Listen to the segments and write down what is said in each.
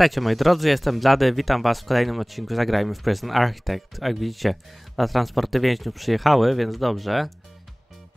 Witajcie moi drodzy, jestem Blady, witam was w kolejnym odcinku Zagrajmy w Prison Architect. Jak widzicie, na transporty więźniów przyjechały, więc dobrze.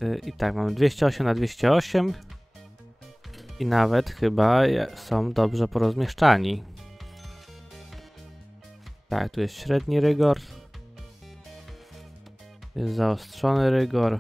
Yy, I tak, mamy 208 na 208 i nawet chyba są dobrze porozmieszczani. Tak, tu jest średni rygor. Jest zaostrzony rygor.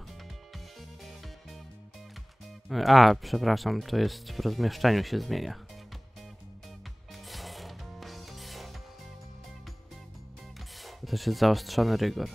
Yy, A, przepraszam, to jest w rozmieszczeniu się zmienia. Też jest zaostrzony rygor.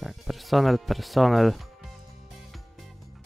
Tak, personel, personel.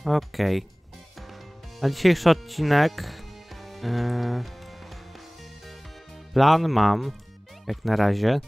Okej. Na dzisiejszy odcinek yy, plan mam, jak na razie.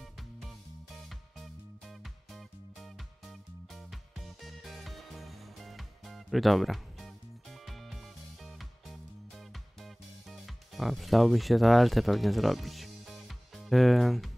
I dobra. O, przydałoby się to LT pewnie zrobić. Yy,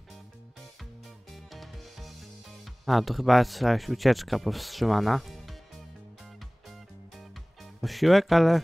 a, to chyba jest jakaś ucieczka powstrzymana. Posiłek, ale...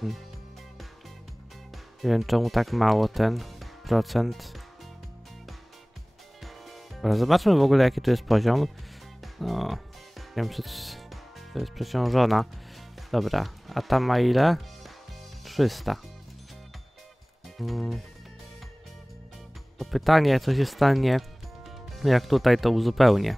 Hmm. Nie wiem czemu tak mało ten procent. Dobra, zobaczmy w ogóle jaki tu jest poziom. No, nie wiem czy to jest przeciążona. Dobra, a ta ma ile? 300. Hmm. To pytanie, co się stanie, jak tutaj to uzupełnię.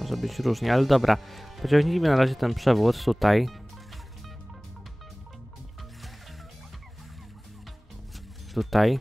Może być różnie, ale dobra. Pociągnijmy na razie ten przewód tutaj. Tutaj.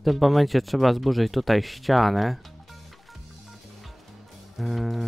W tym momencie trzeba zburzyć tutaj ścianę. Yy.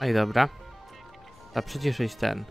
No i dobra. Trzeba przyciszyć ten.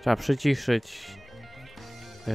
Trzeba przyciszyć. Yy...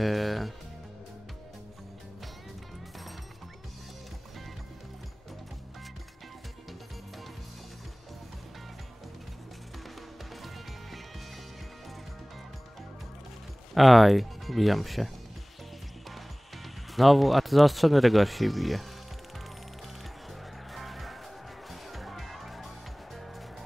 Aj, bijam się. Znowu, a to zaostrzony rygor się bije.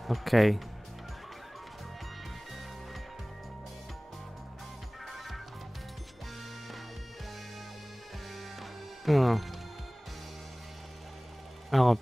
Okej. No.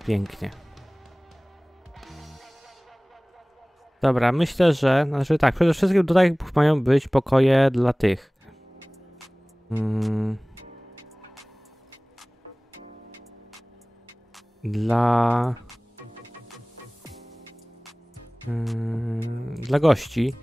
Pięknie. Dobra, myślę, że... Znaczy tak, przede wszystkim tutaj mają być pokoje dla tych. Mm. Dla... Mm, dla gości.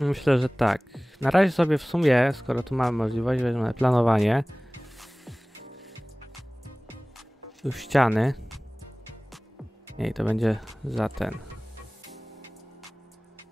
Myślę, że tak. Na razie sobie w sumie, skoro tu mamy możliwość, weźmiemy planowanie. Tu ściany. Nie, to będzie za ten.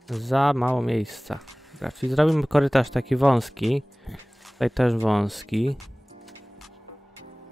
Za mało miejsca. Dobra, czyli zrobimy korytarz taki wąski. Tutaj też wąski.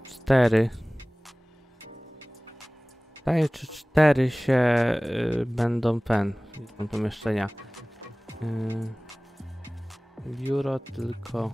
Cztery. Pytanie, czy cztery się y, będą pen, będą pomieszczenia. Y, biuro tylko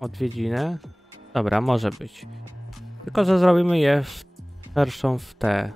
odwiedziny. Dobra, może być. Tylko, że zrobimy je w szerszą w tę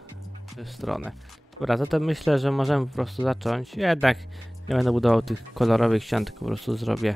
stronę. Dobra, zatem myślę, że możemy po prostu zacząć. Jednak nie będę budował tych kolorowych ścian, tylko po prostu zrobię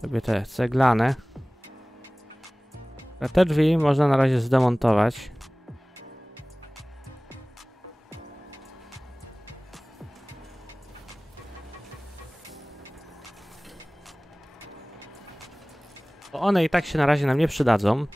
sobie te ceglane. A te drzwi można na razie zdemontować. One i tak się na razie nam nie przydadzą.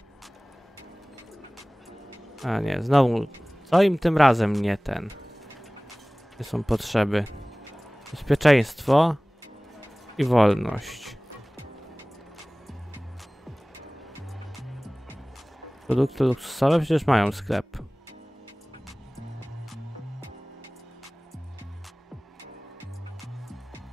A nie, znowu. Co im tym razem nie ten? Nie są potrzeby. Bezpieczeństwo i wolność. Produkty luksusowe przecież mają sklep.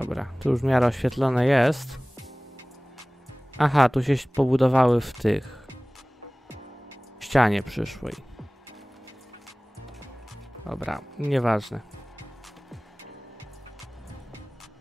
Dobra, tu już w oświetlone jest. Aha, tu się pobudowały w tych ścianie przyszłej. Dobra, nieważne.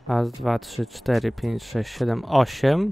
Raz, dwa, trzy, cztery, pięć, sześć, siedem, osiem.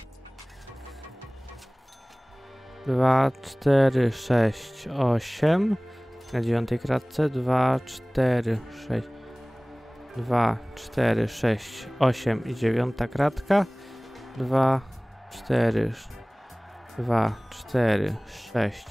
Dwa, cztery, sześć, osiem. Na dziewiątej kratce. Dwa, cztery, sześć. Dwa, cztery, sześć, osiem i dziewiąta kratka. Dwa, cztery, sz- dwa, cztery, sześć.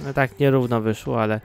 No tak nierówno wyszło, ale...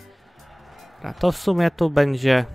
A to w sumie tu będzie...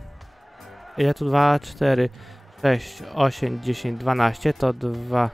Ile tu 2, 4, 6, 8, 10, 12 to 2...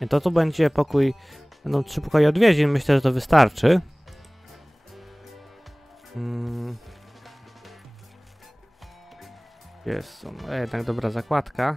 Nie, to tu będzie pokój... Będą trzy pokoje odwiedzin, myślę, że to wystarczy. Mm. Jest, a jednak dobra zakładka.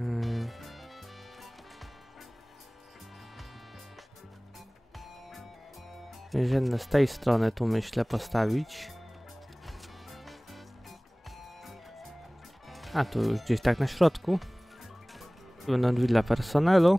Mm. Więzienne z tej strony tu myślę postawić. A tu już gdzieś tak na środku. Tu będą drzwi dla personelu.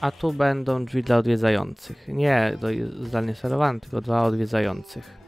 A tu będą drzwi dla odwiedzających. Nie do zdalnie sterowanych, tylko dla odwiedzających.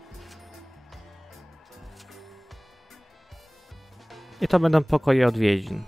I to będą pokoje odwiedzin.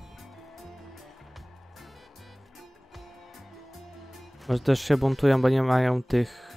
Może też się buntują, bo nie mają tych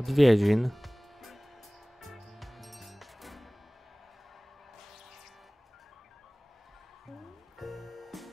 odwiedzin.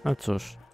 No cóż.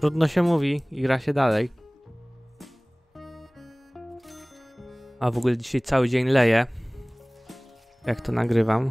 Trudno się mówi i gra się dalej. A w ogóle dzisiaj cały dzień leje. Jak to nagrywam.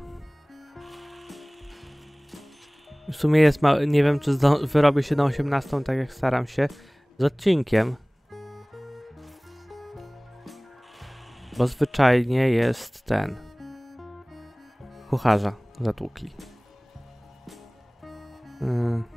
W sumie jest ma nie wiem czy wyrobię się na 18, tak jak staram się, z odcinkiem. Bo zwyczajnie jest ten. Kucharza zatłukli. Mm.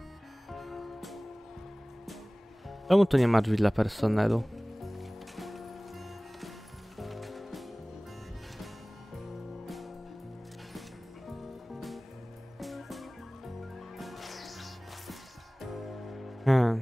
Czemu tu nie ma drzwi dla personelu? Hmm.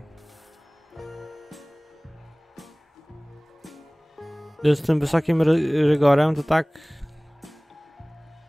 Z tym wysokim ry rygorem to tak...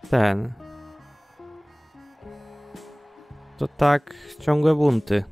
Ten... To tak ciągłe bunty.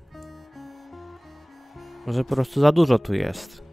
Może po prostu za dużo tu jest.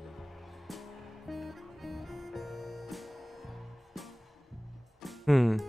Hmm.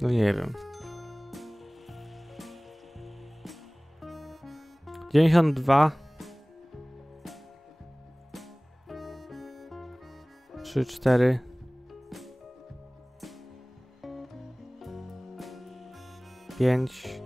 No nie wiem. 92 3, 4 5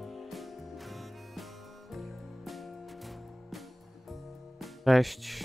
6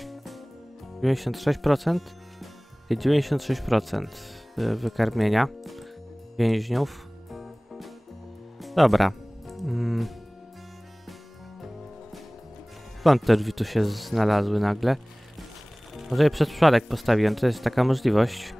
96% i 96% y, wykarmienia więźniów. Dobra. Mm. Skąd te drzwi tu się znalazły nagle? Może je przez przypadek postawiłem, to jest taka możliwość.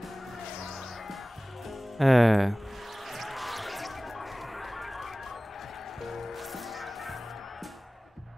Eee.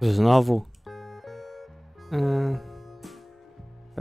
Znowu.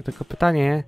Tylko pytanie.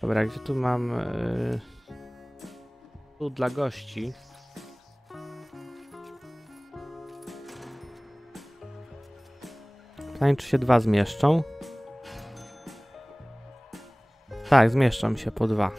Dobra, gdzie tu mam... Eee... Tu dla gości. Pytanie, czy się dwa zmieszczą? Tak, zmieszczą się po dwa.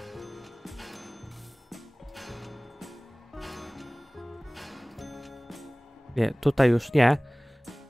Nie, tutaj już nie,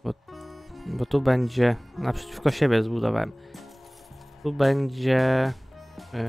bo, bo tu będzie naprzeciwko siebie zbudowałem. Tu będzie... Yy,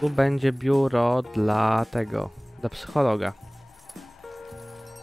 tu będzie biuro dla tego, dla psychologa.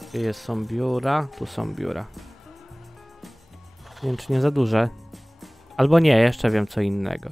Gdzie jest, są biura? Tu są biura. Nie wiem, czy nie za duże. Albo nie, jeszcze wiem co innego.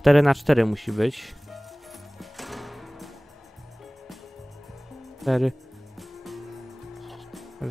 4 na 4 musi być. 4.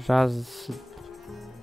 Raz.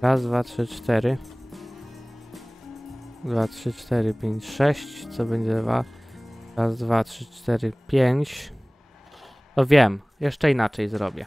Raz, dwa, trzy, cztery. Dwa, trzy, cztery, pięć, sześć. Co będzie dwa? Raz, dwa, trzy, cztery, pięć. To wiem. Jeszcze inaczej zrobię.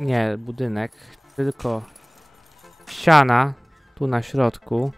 Nie, budynek, tylko ściana tu na środku.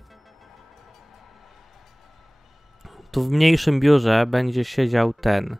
Tu w mniejszym biurze będzie siedział ten.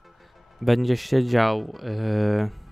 Będzie siedział. Yy...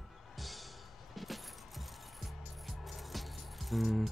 Mm.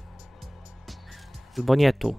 Albo nie tu.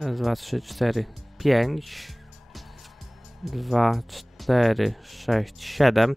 Raz, dwa, trzy, cztery, pięć. Dwa, cztery, sześć, siedem.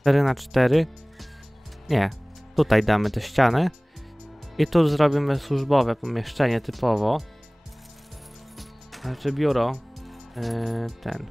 Cztery na cztery. Nie. Tutaj damy tę ścianę. I tu zrobimy służbowe pomieszczenie typowo. Znaczy biuro. Yy, ten.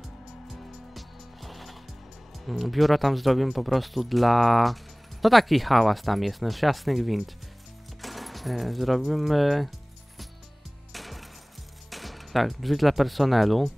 Mm, Biuro tam zrobimy po prostu dla... To taki hałas tam jest, nasz jasny gwint. Yy, zrobimy... Tak, drzwi dla personelu.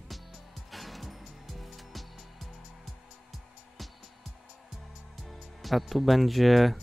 A tu będzie...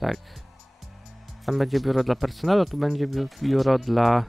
Tak. Tam będzie biuro dla personelu, tu będzie bi- biuro dla...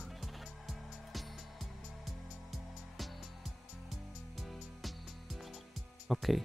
Okej.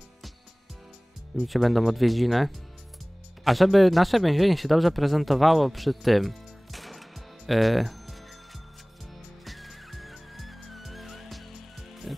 Widzicie, będą odwiedziny. A żeby nasze więzienie się dobrze prezentowało przy tym... Yy,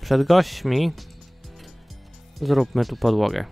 przed gośćmi zróbmy tu podłogę.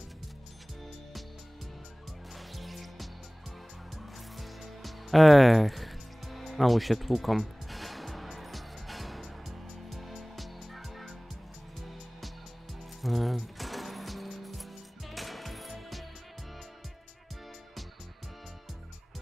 Ech, znowu się tłuką. Yy.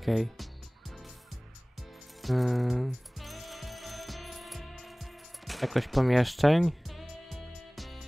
Okej. Yy. Jakość pomieszczeń.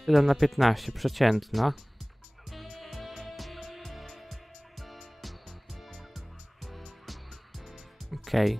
7 na 15, przeciętna. Okej.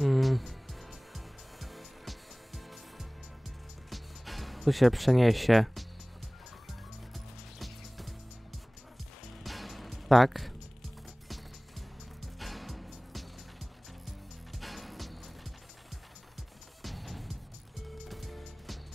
Mm. Tu się przeniesie. Tak.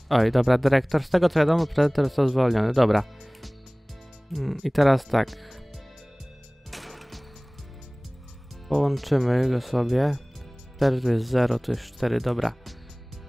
Oj, dobra, dyrektor. Z tego co wiadomo, prezydentor został zwolniony. Dobra. Mm, I teraz tak. Połączymy go sobie. 4 to jest 0, to jest 4, dobra.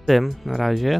Tym na razie.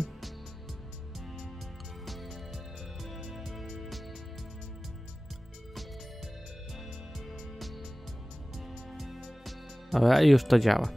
Dobra, już to działa.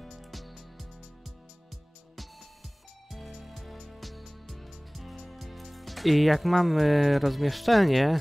I jak mamy rozmieszczenie,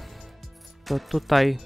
to tutaj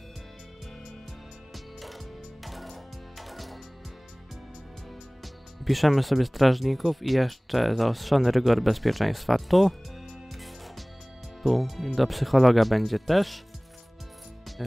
piszemy sobie strażników i jeszcze zaostrzony rygor bezpieczeństwa tu. Tu do psychologa będzie też. Yy...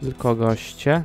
Tylko goście.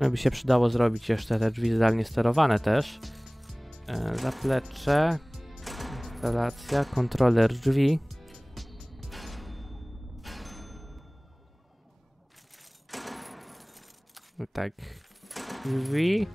No by się przydało zrobić jeszcze te drzwi zdalnie sterowane też. E, zaplecze. Instalacja, kontroler drzwi. Tak. Drzwi.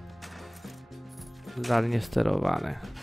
Zdalnie sterowane.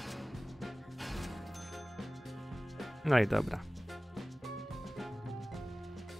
No i dobra.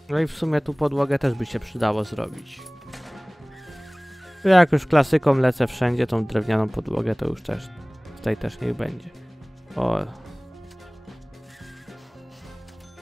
No i w sumie tu podłogę też by się przydało zrobić. Jak już klasyką lecę wszędzie tą drewnianą podłogę, to już też tutaj też niech będzie. O.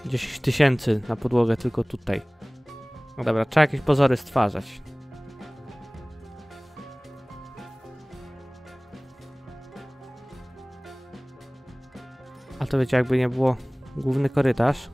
10 tysięcy na podłogę tylko tutaj. No dobra, trzeba jakieś pozory stwarzać. A to wiecie, jakby nie było główny korytarz.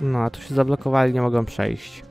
No, a tu się zablokowali, nie mogą przejść.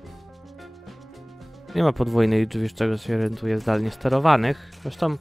Nie ma podwójnych drzwi, z czego się orientuję, zdalnie sterowanych. Zresztą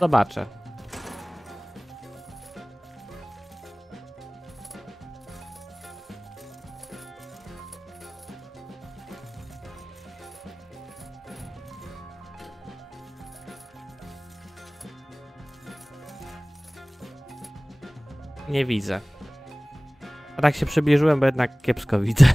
zobaczę. Nie widzę. A tak się przybliżyłem, bo jednak kiepsko widzę.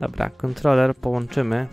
Dobra, kontroler połączymy.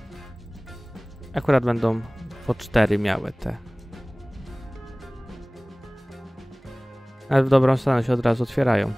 Akurat będą po cztery miały te. Ale w dobrą stronę się od razu otwierają.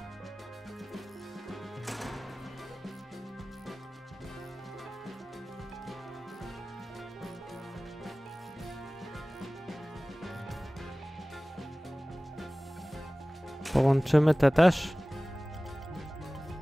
Połączymy te też.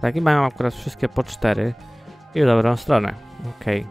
Tak, i mają akurat wszystkie po cztery. I w dobrą stronę. Okej.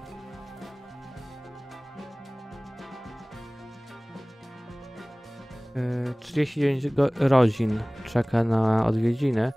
Yy, 39 go- rodzin czeka na odwiedziny.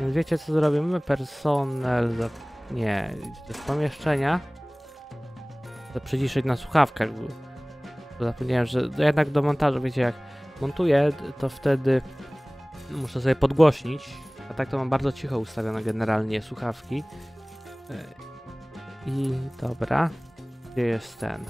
Więc wiecie co zrobimy? Personel. Za... Nie, jest pomieszczenia. To przyciszyć na słuchawkach. Zapomniałem, że jednak do montażu, wiecie, jak montuję, to wtedy muszę sobie podgłośnić. A tak to mam bardzo cicho ustawione generalnie słuchawki. Yy, I dobra. Gdzie jest ten?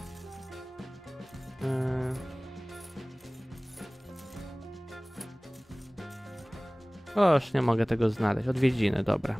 Yy, O, już nie mogę tego znaleźć. Odwiedziny, dobra.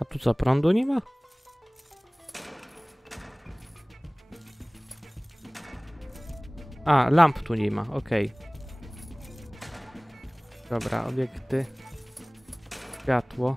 A tu co, prądu nie ma? A, lamp tu nie ma, okej. Dobra, obiekty. Światło.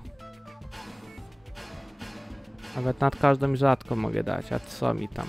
Nawet nad każdą rzadko mogę dać, a co mi tam?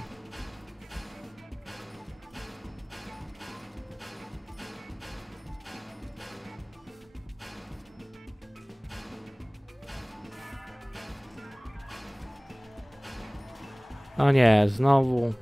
O nie, znowu.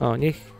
O, niech...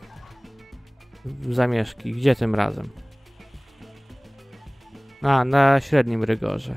Zamieszki. Gdzie tym razem? A, na średnim rygorze.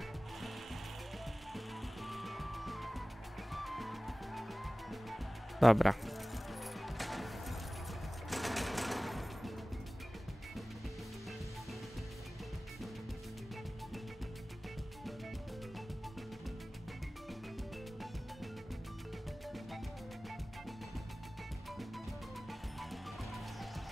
Dobra.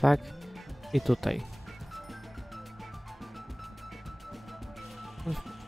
Tak. I tutaj.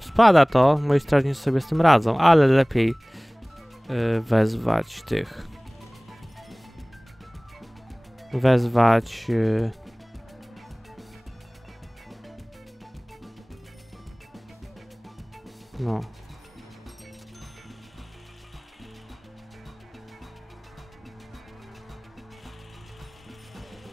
Spada to, moi strażnicy sobie z tym radzą, ale lepiej y, wezwać tych. Wezwać. Y,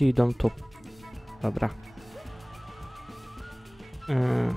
ci idą tu. Dobra. Yy.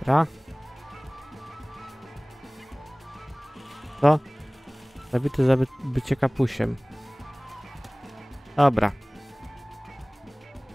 Dobra. Co? Zabity za by bycie kapusiem. Dobra.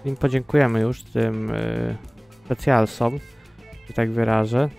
Im podziękujemy już tym y, specjalsom, że tak wyrażę.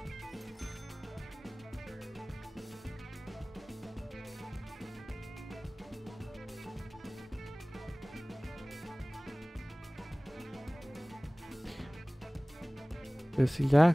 To jest ile?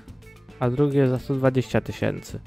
A drugie za 120 tysięcy.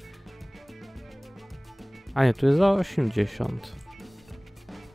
A nie, tu jest za 80.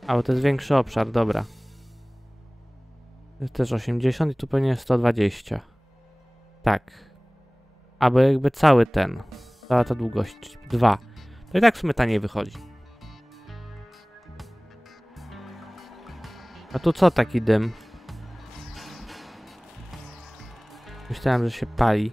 A, bo to jest większy obszar, dobra. Też 80 i tu pewnie 120. Tak. Albo jakby cały ten. Cała ta długość. Dwa. To i tak w sumie taniej wychodzi. A tu co taki dym? Myślałem, że się pali.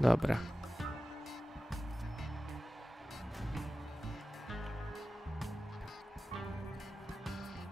Dobra.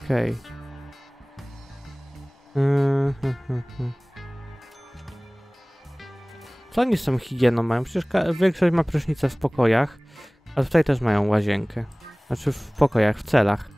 Okej. Okay. Co oni z tą higieną mają? Przecież większość ma prysznice w pokojach, a tutaj też mają łazienkę. Znaczy w pokojach, w celach.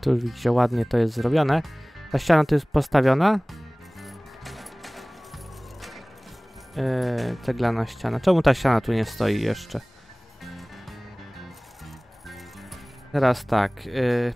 Tu widzicie, ładnie to jest zrobione. Ta ściana tu jest postawiona. Yy, ceglana ściana. Czemu ta ściana tu nie stoi jeszcze? Teraz tak, yy,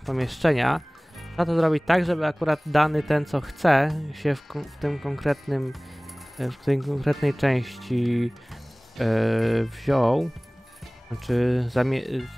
pomieszczenia. Trzeba to zrobić tak, żeby akurat dany ten, co chce, się w, w tym konkretnym, yy, w tej konkretnej części yy, wziął. Znaczy,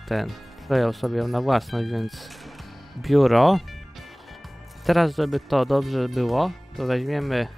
ten, przejął sobie na własność, więc biuro. Teraz, żeby to dobrze było, to weźmiemy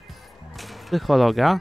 psychologa.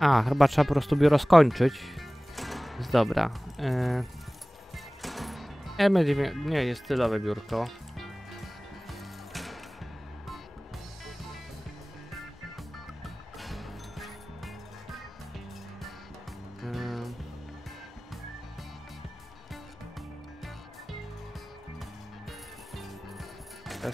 A, chyba trzeba po prostu biuro skończyć. Jest dobra. Yy... Będzie Nie, jest stylowe biurko.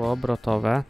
Kresło obrotowe.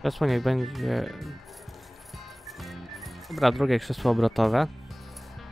Krzesło niech będzie... Dobra, drugie krzesło obrotowe.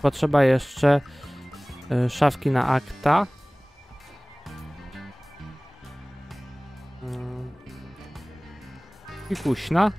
Potrzeba jeszcze y, szafki na akta. Mm. I kuśna.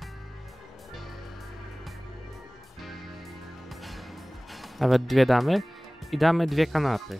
Nawet dwie damy. I damy dwie kanapy.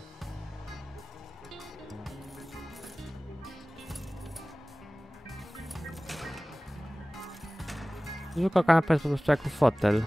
Zwykła kanapa jest po prostu jako fotel.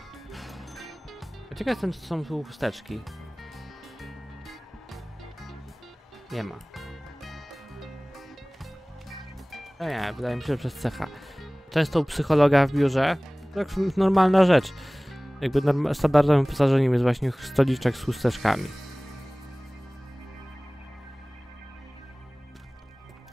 Ciekaw jestem, czy są tu chusteczki. Nie ma. No nie, wydaje mi się, że przez cecha. Często u psychologa w biurze to normalna rzecz. Jakby standardowym wyposażeniem jest właśnie stoliczek z chusteczkami.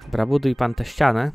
Dobra, buduj pan tę ścianę.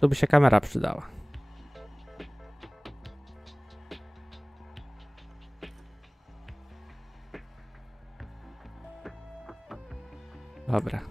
Tu by się kamera przydała. Dobra.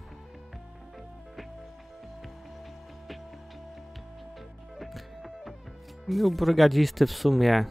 Był brygadzisty w sumie.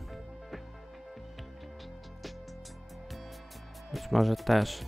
Być może też.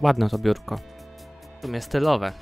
Ładne to biurko. W sumie stylowe.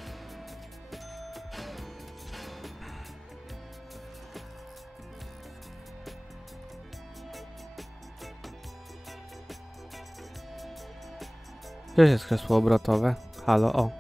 Gdzie jest krzesło obrotowe? Halo, o.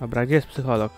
Dobra, gdzie jest psycholog?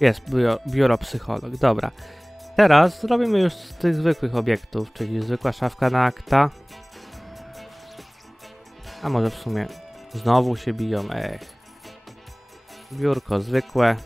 Jest, biuro, biuro psycholog, dobra. Teraz zrobimy już z tych zwykłych obiektów, czyli zwykła szafka na akta. A może w sumie znowu się biją, ech. Biurko zwykłe.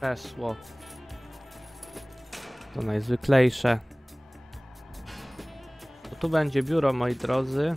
Krzesło. To najzwyklejsze. To tu będzie biuro, moi drodzy,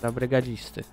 dla brygadzisty.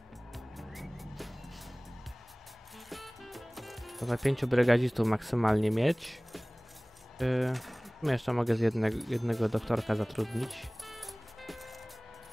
To na pięciu brygadzistów maksymalnie mieć. Yy, jeszcze mogę z jednego, jednego doktorka zatrudnić.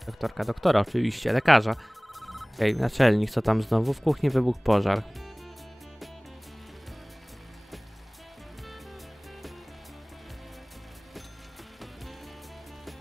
Doktorka, doktora oczywiście, lekarza. Okej, naczelnik, co tam znowu? W kuchni wybuchł pożar.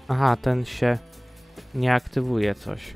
Aha, ten się nie aktywuje coś.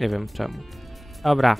Nie wiem czemu. Dobra.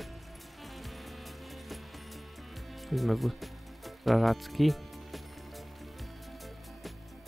Weźmy w strażacki.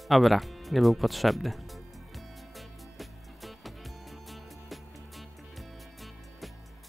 Dobra, nie był potrzebny.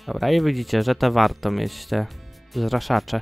Dobra, i widzicie, że to warto mieć te zraszacze.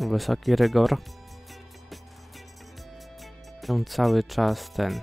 Wysoki rygor. się cały czas ten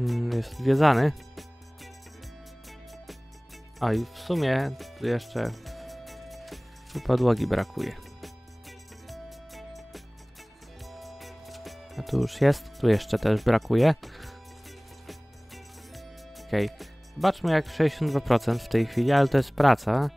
mm, jest odwiedzany. A i w sumie tu jeszcze tu podłogi brakuje. A tu już jest, tu jeszcze też brakuje. Okej. Zobaczmy jak 62% w tej chwili, ale to jest praca.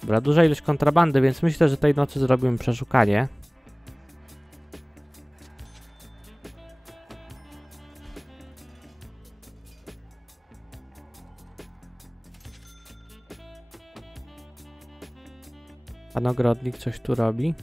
Dobra, duża ilość kontrabandy, więc myślę, że tej nocy zrobimy przeszukanie. Pan ogrodnik coś tu robi.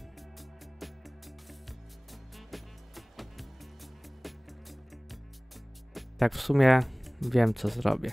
Tak, w sumie wiem, co zrobię.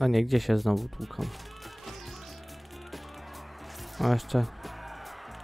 No nie, gdzie się znowu tłuką? O, jeszcze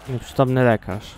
nieprzytomny lekarz.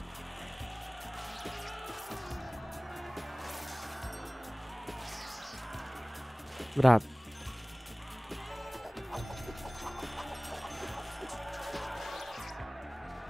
Brat.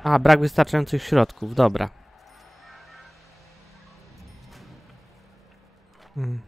A, brak wystarczających środków, dobra. Mm.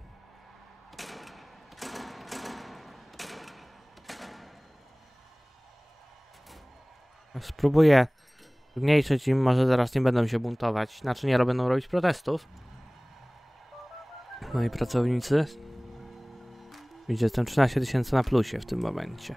Spróbuję zmniejszyć im, może zaraz nie będą się buntować. Znaczy nie będą robić protestów. Moi pracownicy. Widzicie, jestem 13 tysięcy na plusie w tym momencie.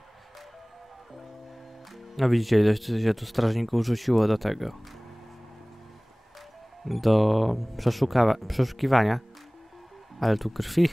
No widzicie, ile się tu strażników rzuciło do tego. Do przeszukiwania. Ale tu krwi.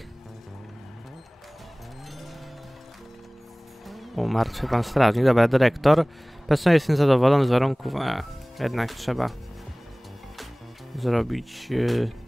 O, martwy pan strażnik. Dobra, dyrektor. Personel jest niezadowolony z warunków. A, jednak trzeba zrobić... Yy...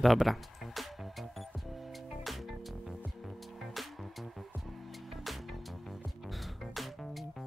Dobra.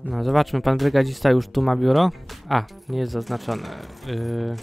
No, zobaczmy, pan brygadzista już tu ma biuro. A, nie jest zaznaczone. Yy...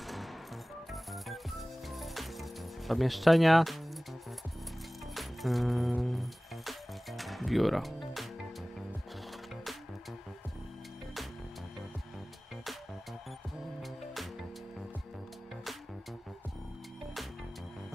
Pomieszczenia. Yy... Biuro.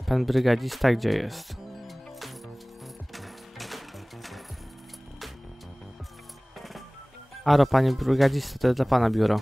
Pan brygadzista gdzie jest? Aro, panie brygadzista, to jest dla pana biuro.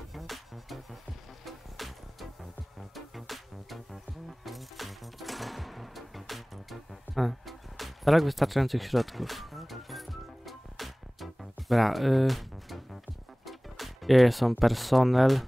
Brak wystarczających środków. Dobra, y... Gdzie są personel?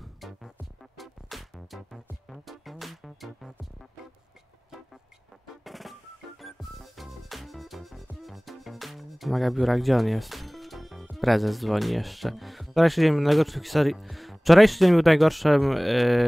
Biura, gdzie on jest? Prezes dzwoni jeszcze. Wczorajszy dzień był najgorszy w historii... Wczorajszy dzień był najgorszym yy,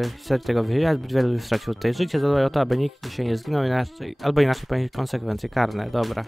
w historii tego więzienia. Zbyt wielu ludzi straciło tutaj życie. Zadbaj o to, aby nikt się nie zginął, inaczej, albo inaczej ponieść konsekwencje karne. Dobra.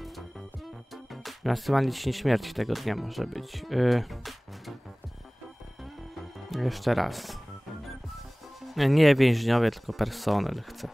Maksymalnie 10 śmierci tego dnia może być. Yy. Jeszcze raz. Nie więźniowie, tylko personel chcę.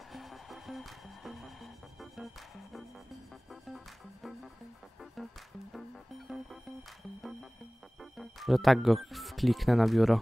Że tak go wkliknę na biuro.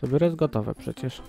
To biuro jest gotowe przecież.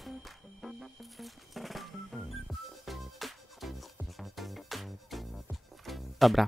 Dobra.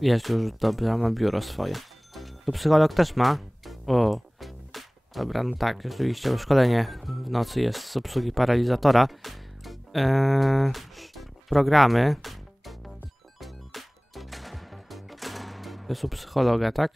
Jest już dobrze, mam biuro swoje. Tu psycholog też ma. O. Dobra, no tak, rzeczywiście szkolenie w nocy jest z obsługi paralizatora. Eee, programy. To jest u psychologa, tak?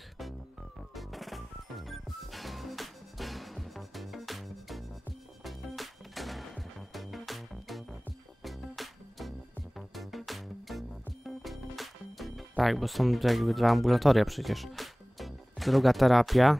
Tak, bo są jakby dwa ambulatoria przecież. Druga terapia.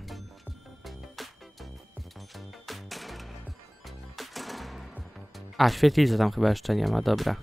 A, świetlicy tam chyba jeszcze nie ma, dobra.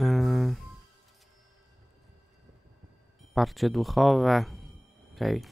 Yy. Wsparcie duchowe. Okej.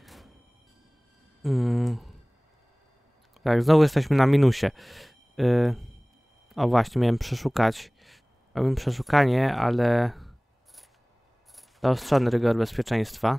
Okay. Yy. Tak, znowu jesteśmy na minusie. Yy, o właśnie, miałem przeszukać. Miałem przeszukanie, ale... Zaostrzony rygor bezpieczeństwa.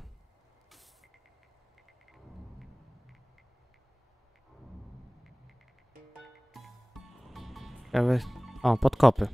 O, podkopy.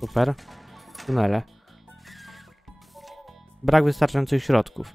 Super. Tunele. Brak wystarczających środków.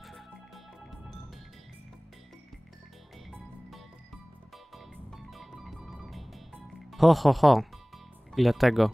Ho, ho, ho. Ile tego?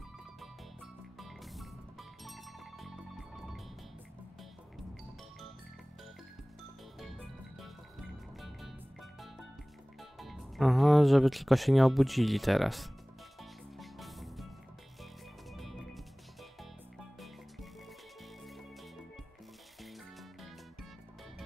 Aha, żeby tylko się nie obudzili teraz.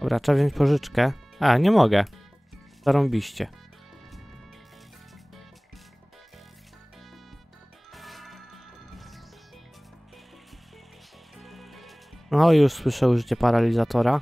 Dobra, trzeba wziąć pożyczkę. A, nie mogę. Zarąbiście. No, już słyszę użycie paralizatora.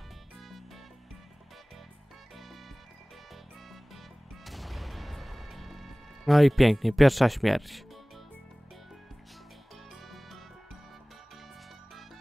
No i pięknie, pierwsza śmierć.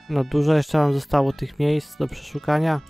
No dużo jeszcze nam zostało tych miejsc do przeszukania.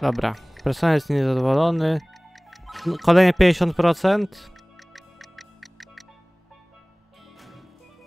Dobra, personel jest niezadowolony. Kolejne 50%.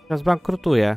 Teraz bankrutuje.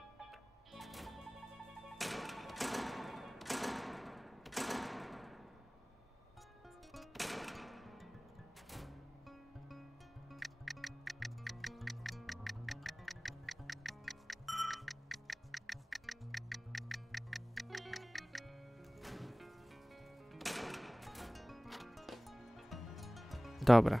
Dobra.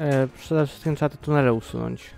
E, przede wszystkim trzeba te tunele usunąć.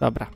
Dobra.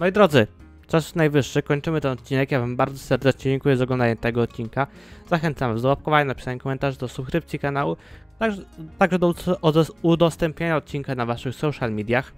Moi drodzy, czas najwyższy, kończymy ten odcinek. Ja wam bardzo serdecznie dziękuję za oglądanie tego odcinka. Zachęcam do łapkowania, napisania komentarzy, do subskrypcji kanału, także, także do udo- udostępniania odcinka na waszych social mediach.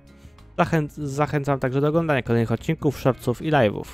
Zachęc zachęcam także do oglądania kolejnych odcinków, shortsów i live'ów,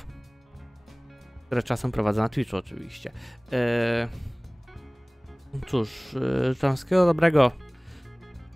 które czasem prowadzę na Twitchu oczywiście. Eee, cóż, yy, wszystkiego dobrego.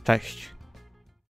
Cześć.